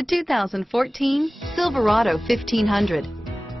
The 2014 Silverado 1500.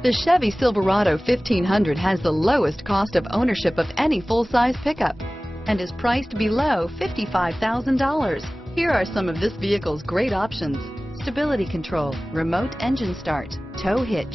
The Chevy Silverado 1500 has the lowest cost of ownership of any full-size pickup and is priced below $55,000. Here are some of this vehicle's great options. Stability control, remote engine start, tow hitch,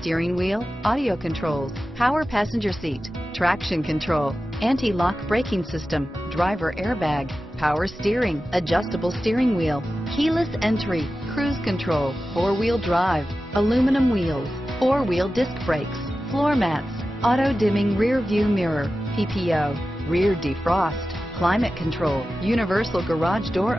steering wheel, audio controls, power passenger seat, traction control, anti-lock braking system, driver airbag, power steering, adjustable steering wheel, keyless entry, cruise control, four-wheel drive, aluminum wheels, four-wheel disc brakes, floor mats, auto-dimming rear view mirror, PPO, rear defrost, climate control, universal garage door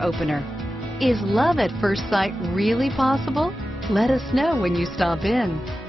opener. Is love at first sight really possible? Let us know when you stop in.